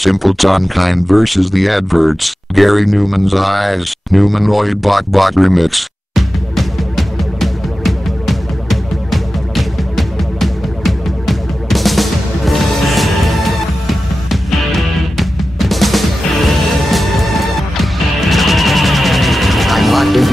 Simpletonkind versus the adverts. Gary Numan's Eyes. Numanoid Bot Bot Remix.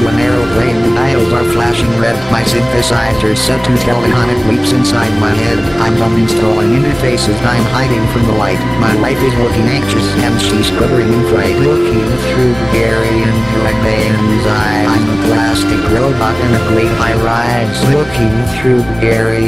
Into an aeroplane, the dials are flashing red. My synthesizer set to telephonic leaps inside my head. I'm uninstalling interfaces, I'm hiding from the light. My wife is looking anxious and she's quivering in fright. Looking through and Julian's eyes. I'm a plastic robot in a great high rise. Looking through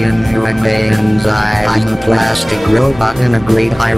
and Julian's eyes. I'm a plastic robot in a great high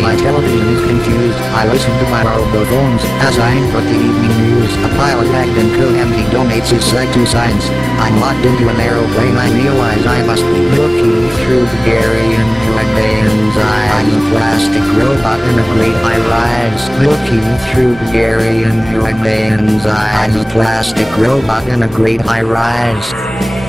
My television is confused. I listen to my mobile phones as I input the evening news. A pilot hacked and crew empty donates his side to science. I'm locked into an aeroplane. I realize I must be looking through the Gary and Julian's eyes. I'm a plastic robot in a great high rise. Looking through the Gary and Julian's eyes. I'm a plastic robot in a great high rise.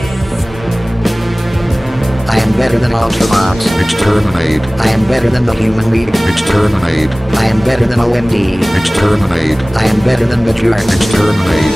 I am better than Ultravox. Exterminate. I am better than the Human League. Exterminate. I am better than OMD. Exterminate. I am better than the Jordan. Exterminate.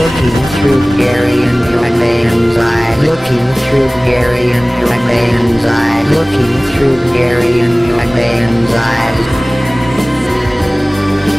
Looking through Gary and Julian's eye. Looking through Gary and Julian's eye. Looking through Gary and Julian's eyes.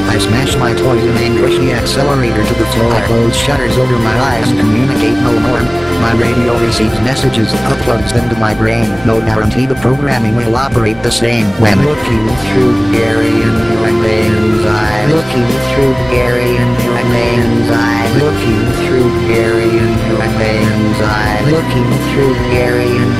I smash my toys and then push the accelerator to the floor. I close shutters over my eyes and communicate no more. My radio receives messages, uploads them to my brain. No guarantee the programming will operate the same. When looking through Gary and Julian's eye. Looking through Gary and Julian's eye. Looking through Gary and Julian's eye. Looking through Gary and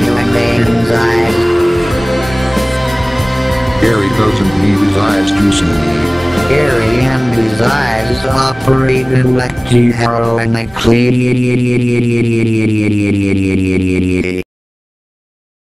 Julian's eyes. Gary doesn't need his eyes to see. Gary and his eyes operate electronically.